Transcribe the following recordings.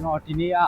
ကျွန်တော်ဒီနေ့က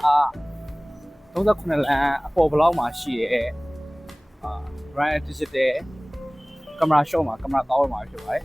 38လမ်းအပေါ်ဘလောက်မှာရှိရဲ့အာ Ryan Digital ကင်မရာရှော့မှာကင်မရာကောင်းမှာဖြစ်ပါတယ်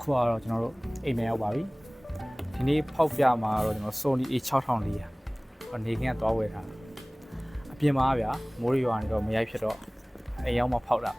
ခုကတော့ကျွန်တော်တို့အိမ်မရောက်ပါပြီ ဒီနေ့ဖောက်ပြမှာတော့ကျွန်တော် Sony A6400 အနေခင်းကသွားဝယ်ထားတာအပြင်မှာဗျာမိုးရွာနေတော့မရိုက်ဖြစ်တော့အိမ်ရောက်မှဖောက်တာ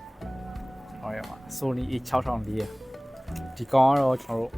ဟောရမှာ Sony A6400 ဒီကောင်ကတော့ကျွန်တော်တို့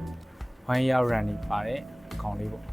one year running ပါတဲ့ကောင်လေးပေါ့ဒါ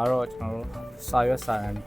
ကတော့ကျွန်တော်တို့စာရွက်စာတမ်းနေ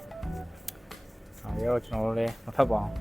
စာရွက်တော့ကျွန်တော်တို့လည်းမဖတ်ပါအော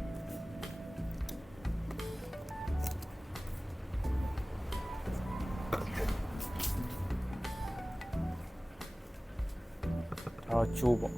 င်တော့ချိုးပေါ့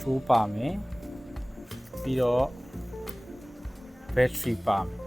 ချိုးပါမယ်ပြီးတော့ battery ပါမယ်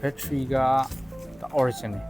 battery က original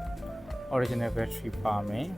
original battery ပါမယ်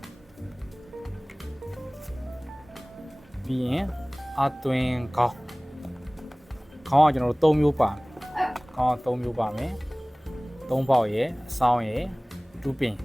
ပြီးရင်အသွင်ခေါင်းခေါင်းကကျွန်တော်တို့၃မျိုးပါခေါင်းက၃မျိုးပါမယ်၃ပေါက်ရယ်အဆောင်ရယ်တူပင်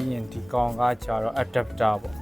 ပြီးရင်ဒီကောင်ကကြတော့ adapter ပေါ့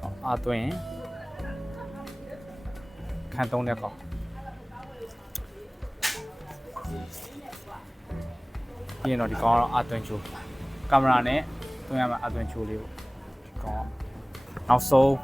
ဟောအသွင်ခံသုံးတဲ့ကောင်ပြီးရင်တော့ဒီကောင်ကတော့အသွင်ချိုးကင်မရာနဲ့သွင်းရမှာအသွင်ချိုးလေးပေါ့ဒီကောင်ကနောက်ဆုံး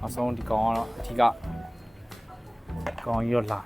နောက်ဆုံးဒီကောင်ကတော့အထီးကကောင်ကြီးတော့လာ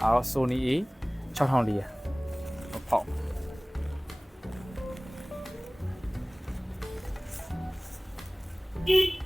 အဲ့တော့ Sony A 6400ဟုတ်ပေါ့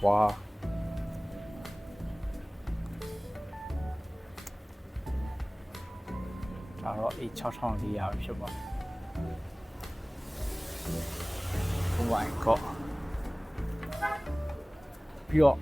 ဝါဒါတော့ A6400 ရဖြစ်ပါ Oh my god ပြီးတော့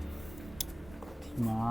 ဒီမှာ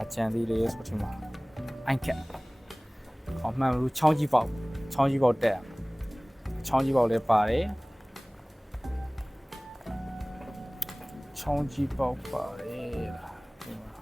အချန်သေးလေးဆိုဒီမှာ iCat အမှန်လို့ချောင်းကြီးပေါက်ချောင်းကြီးပေါက်တက်ချောင်းကြီးပေါက်လည်းပါတယ် ချောင်းကြီးပေါက်ပါတယ်လားဒီမှာ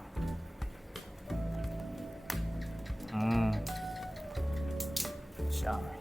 อืมရှာမယ်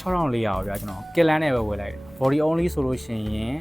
6400ရအောင်ဗျာကျွန်တော်ကက်လန်နဲ့ပဲဝယ်လိုက်တယ် body only ဆိုလို့ရှိရင်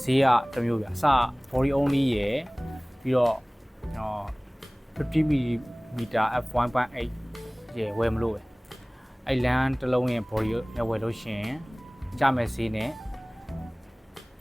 ဈေးကတစ်မျိုးဗျာအစ body only ရယ်ပြီးတော့ကျွန်တော်50 mm f1.8 ရေဝယ်မလို့ပဲအဲ့လမ်းတစ်လုံးရဲ့ body နဲ့ဝယ်လို့ရှိရင်ကြမဲ့ဈေးနဲ့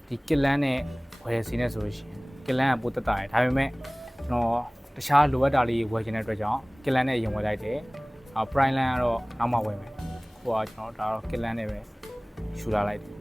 ဒီကစ်လန်းနဲ့ဝယ်ဈေးနဲ့ဆိုလို့ရှိရင်ကစ်လန်းကပိုတက်တာရယ်ဒါပေမဲ့ကျွန်တော်တခြားလိုအပ်တာလေးဝယ်ချင်တဲ့အတွက်ကြောင့်ကစ်လန်းနဲ့ရင်ဝယ်လိုက်တယ်အာ prime line ကတော့နောက်မှဝယ်မယ်ခုကကျွန်တော်ဒါတော့ကစ်လန်းနဲ့ပဲရှူလာလိုက်တယ်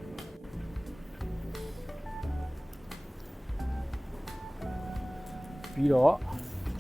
ပြီးတော့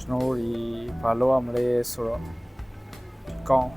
ကျွန်တော်တို့ဒီဘာလုပ်ရမလဲဆိုတော့ကောင်း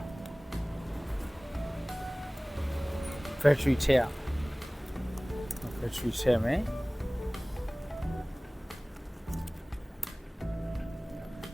battery ထည့်ရ battery ထည့်မယ်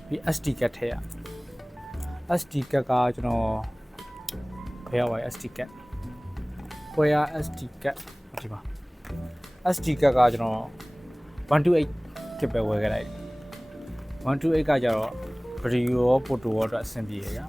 ပြီး SD card ထည့်ရ SD card ကကျွန်တော်ဖယ်ရပါ SD card ဖွယ်ရ SD card ဒီမှာ SD card ကကျွန်တော်128 kit ပဲဝယ်ခဲ့လိုက် 128ကကြတော့ video ရော photo ရောအတွက်အဆင်ပြေရကြ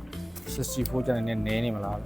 64ကျန်နေနေနေမလား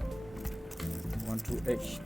128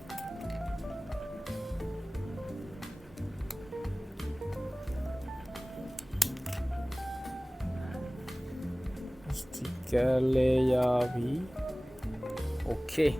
sticker လေးရပြီ okay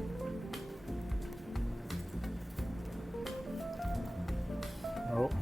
ဟုတ်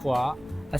ခွာ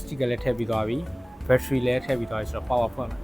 sticker လည်းထည့်ပြီးသွားပြီ battery လည်းထည့်ပြီးသွားပြီဆိုတော့ power ဖွင့်မယ်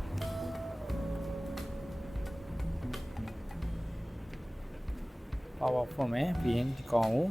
power ဖွင့်မယ်ပြီးရင်ဒီကောင်ကို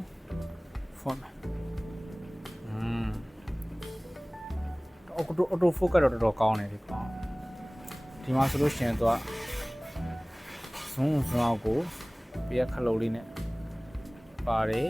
ဖွင့်မယ်อืม auto auto focus တော့တော်တော်ကောင်းတယ်ဒီကောင်ဒီမှာဆိုလို့ရှိရင်သူက zoom zoom out ကိုပြရခလုတ်လေးနဲ့ပါတယ်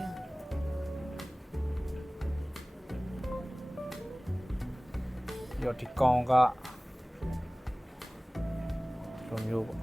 ပြီးတော့ဒီကောင်ကဒီလိုမျိုးပေါ့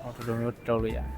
ဟောဒီလိုမျိုးတုပ်လို့ရတယ်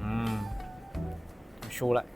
อืมရှိုးလိုက်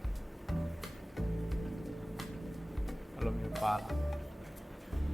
အဲ့လိုမျိုးပါလာ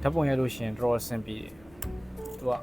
ဓာတ်ပုံရိုက်လို့ရှရင်တော်တော်အဆင်ပြေတယ်သူက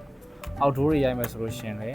outdoor တွေရိုက်မယ်ဆိုလို့ရှရင်လေ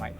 မိုက်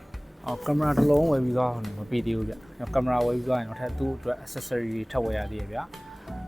အော်ကင်မရာတစ်လုံးဝယ်ပြီးသွားအောင်မပြီးသေးဘူးဗျကင်မရာဝယ်ပြီးသွားရင်တော့ထပ်သူ့အတွက် accessory တွေထပ်ဝယ်ရသေးရဗျ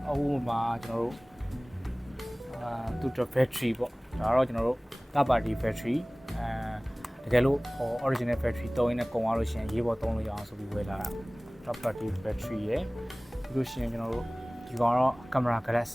အခုမှကျွန်တော်တို့အာသူ့အတွက် battery ပေါ့ဒါတော့ကျွန်တော်တို့ third party battery အဲတကယ်လို့ဟို original battery သုံးရင်းနဲ့ကုန်သွားလို့ရှိရင်ရေးပေါ်သုံးလို့ရအောင်ဆိုပြီးဝယ်လာတာ third party battery ရယ်ပြီးလို့ရှိရင်ကျွန်တော်တို့ဒီကောင်တော့ camera glass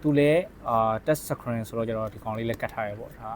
သူလည်းအာ touch screen ဆိုတော့ကျွန်တော်ဒီကောင်လေးလည်းကတ်ထားရပေါ့ဒါ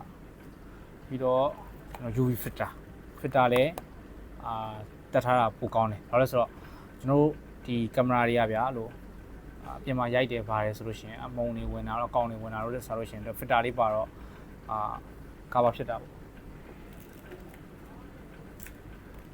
ပြီးတော့ကျွန်တော် UV filter filter လည်းအာတက်ထားတာပိုကောင်းတယ်ဘာလို့လဲဆိုတော့ကျွန်တော်တို့ဒီကင်မရာတွေကဗျာလို့ အာအပြင်မှာရိုက်တယ်ပါတယ်ဆိုလို့ရှိရင်အမုံတွေဝင်တာတော့ကောင်းတွေဝင်တာတော့လက်စားလို့ရှိရင် filter လေးပါတော့အာကာဗာဖြစ်တာပေါ့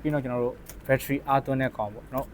ပြီးတော့ကျွန်တော်တို့ battery အားသွင်းတဲ့ကောင်ပေါ့နော်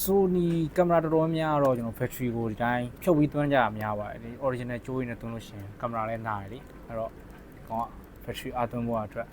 Sony ကင်မရာတော်တော်များများတော့ကျွန်တော် battery ကိုဒီတိုင်းဖြုတ်ပြီးသွင်းကြတာများပါတယ်ဒီ original ကြိုးရင်းနဲ့သွင်းလို့ရှိရင်ကင်မရာလည်းနားတယ်လေအဲ့တော့ဒီကောင်က battery အားသွင်းဖို့အတွက်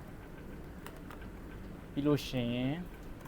ပြီးလို့ရှိရင်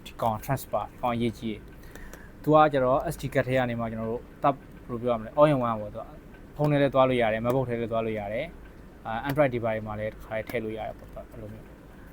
ဒီကောင် transfer ဒီကောင်အရေးကြီးတယ် သူကကျတော့ SD card ထဲကနေမှကျွန်တော်တို့ tab ဘယ်လိုပြောရမလဲ all in one ပေါ့သူကဖုန်းထဲလည်းသွားလို့ရတယ် MacBook ထဲလည်းသွားလို့ရတယ်အာ Android device မှာလည်းတစ်ခါထည့်လို့ရတယ်ပေါ့အဲ့လိုမျိုး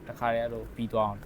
တစ်ခါလည်းအဲ့လိုပြီးသွားအောင်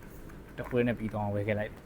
တစ်ခွေးနဲ့ပြီးသွားအောင်ဝယ်ခဲ့လိုက်တယ်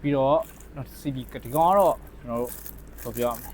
ပြီးတော့နော် CD ကဒီကောင်ကတော့ကျွန်တော်တို့ဘယ်လိုပြောရမလဲ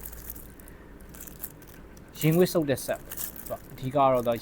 ရင်ငွေစုပ်တဲ့ဆက်သူကအဓိကကတော့သူ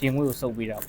ရင်ငွေကိုစုပ်ပြီးတာပေါ့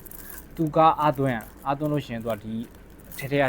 သူကအာသွင်းအာသွင်းလို့ရှိရင်သူကဒီထဲထဲက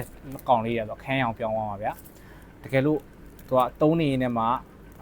ကောင်လေးရတော့ခန်းရောင်ပြောင်းသွားမှာဗျာတကယ်လို့ သူကသုံးနေနေမှာ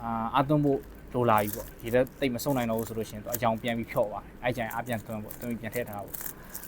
အာအာသွင်းဖို့လိုလာပြီပေါ့ဒီတော့တိတ်မစုံနိုင်တော့ဘူးဆိုလို့ရှိရင်သူအကြောင်ပြန်ပြီးဖြော့သွားတယ်အဲ့ကြရင်အပြန်သွင်းပေါ့သွင်းပြီးပြန်ထည့်ထားပေါ့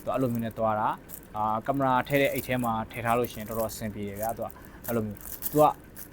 သူအဲ့လိုမျိုးနဲ့သွားတာအာကင်မရာထည့်တဲ့အိတ်ထဲမှာထည့်ထားလို့ရှိရင်တော်တော်အဆင်ပြေတယ်ဗျာသူကအဲ့လိုမျိုး तू က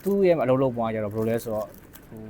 သူ့ရဲ့အလုပ်လုပ်ပုံကကြတော့ဘယ်လိုလဲဆိုတော့ဟို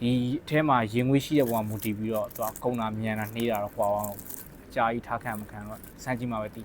ဒီအထဲမှာရင်ငွေရှိတဲ့ပုံကမူတည်ပြီးတော့ तू ကကုံတာမြန်တာနှေးတာတော့ဟွာအောင်အကြာကြီးထားခံမခံတော့စမ်းကြည့်မှပဲသိ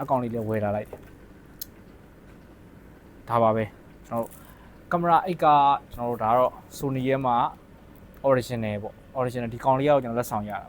အကောင်လေးလည်းဝယ်လာလိုက်တယ်ဒါပါပဲကျွန်တော်တို့ ကင်မရာအိတ်ကကျွန်တော်တို့ဒါတော့ Sony ရဲ့မှာ original ပေါ့ original ဒီကောင်လေးကတော့ကျွန်တော်လက်ဆောင်ရတာ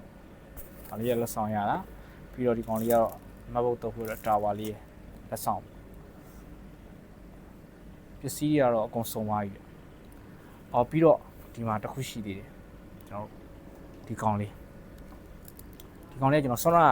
ပေါ့ဒါလေးကလက်ဆောင်ရတာပြီးတော့ဒီကောင်လေးကတော့ MacBook တော့ဖို့တာဝါလေးလက်ဆောင်ပစ္စည်းတွေကတော့အကုန်စုံသွားပြီ။အော်ပြီးတော့ဒီမှာတစ်ခုရှိသေးတယ်။ကျွန်တော်တို့ဒီကောင်လေးဒီကောင်လေးကကျွန်တော်ဆောနာ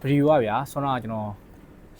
ဗီဒီယိုကဗျာဆောနာကကျွန်တော်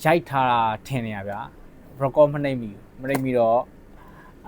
ရိုက်ထားတာထင်နေရဗျာ record မနှိမ့်မိဘူးမနှိမ့်မိတော့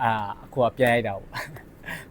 အာအခုကပြန်ရိုက်တာပေါ့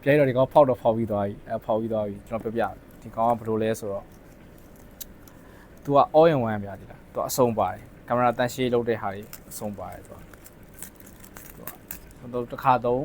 ပြန်ရိုက်တော့ဒီကောင်ဖောက်တော့ဖောက်ပြီးသွားပြီအဲဖောက်ပြီးသွားပြီကျွန်တော်ပြပြဒီကောင်ကဘယ်လိုလဲဆိုတော့ तू က all in one ဗျာဒီလား तू အဆုံးပါတယ်ကင်မရာတန်ရှင်းလုပ်တဲ့ဟာတွေအဆုံးပါတယ် तू သူတို့တစ်ခါသုံး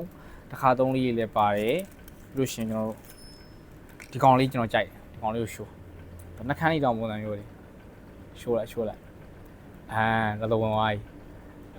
တစ်ခါသုံးလေးလည်းပါတယ်ပြီးလို့ရှရင်ကျွန်တော်တို့ဒီကောင်လေးကျွန်တော်ကြိုက်တယ်ဒီကောင်လေးကိုရှိုးနှက်ခမ်းလေးတောင်ပုံစံမျိုးလေးရှိုးလိုက်ရှိုးလိုက် အာဒါတော့ဝင်သွားပြီ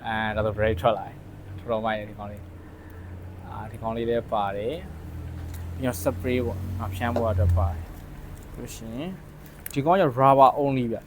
အာဒါတော့ break ထွက်လာတယ်တော်တော်မိုက်တယ်ဒီကောင်လေးအာဒီကောင်လေးလည်းပါတယ်ပြီးတော့ spray ပေါ့အဖြန်းပေါ်အတွက်ပါတယ်ပြီးလို့ရှရင်ဒီကောင်က rubber only ဗျအဲ့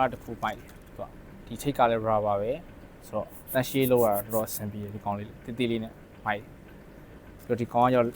ဒါတစ်ခုပိုက်တယ်သူကဒီချိတ်ကလည်း rubber ပဲဆိုတော့တန်ရှင်းလို့ရတာတော်တော်အဆင်ပြေတယ်ဒီကောင်လေးတိတိလေးနဲ့မိုက်ပြီးတော့ဒီကောင်ကရောဒီ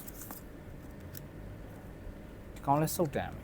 ကောင်လည်းစုတ်တန်မယ်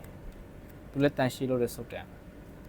သူလည်းတန်ရှင်းလို့လည်းစုတ်တန်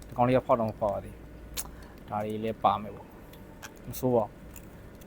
ဒီကောင်လေးကဖောက်တော့မဖောက်ပါသေး ဒါတွေလည်းပါမယ်ပေါ့မဆိုးပါဘူး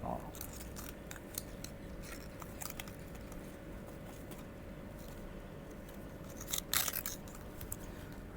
ဟော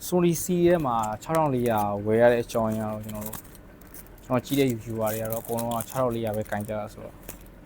Sony C ထဲမှာ6400ဝယ်ရတဲ့အကြောင်းအရာတော့ကျွန်တော်တို့ကျွန်တော်ကြည့်တဲ့ viewer တွေကတော့အကုန်လုံးက6400ပဲကင်ကြတာဆိုတော့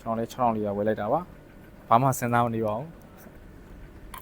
ကျွန်တော်လည်း6400ဝယ်လိုက်တာပါဘာမှစဉ်းစားမနေပါဘူး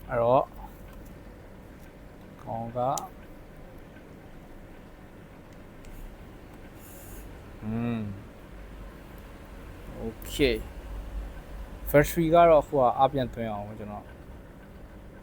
အဲ့တော့ခေါင်းက อืม okay factory ကတော့ဟိုကအပြန်သွင်းအောင်ကျွန်တော်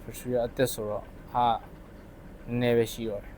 factory ကအသက်ဆိုတော့ဟာ နည်းနည်းပဲရှိတော့တယ်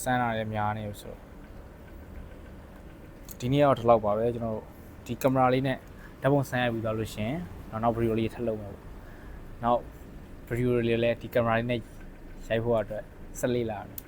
စမ်းတာလည်းများနေပြီဆိုတော့ဒီနေ့တော့ဒီလောက်ပါပဲကျွန်တော်တို့ဒီကင်မရာလေးနဲ့ဓာတ်ပုံဆန်းရပြီးသွားလို့ရှရင်နောက်နောက်ဗီဒီယိုလေးထပ်လုပ်မယ်ပေါ့နောက်ဗီဒီယိုလေးလည်းဒီကင်မရာလေးနဲ့ရိုက်ဖို့အတွက် 14လာတယ်โอ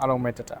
အားလုံးပဲတက်တာ